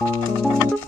Música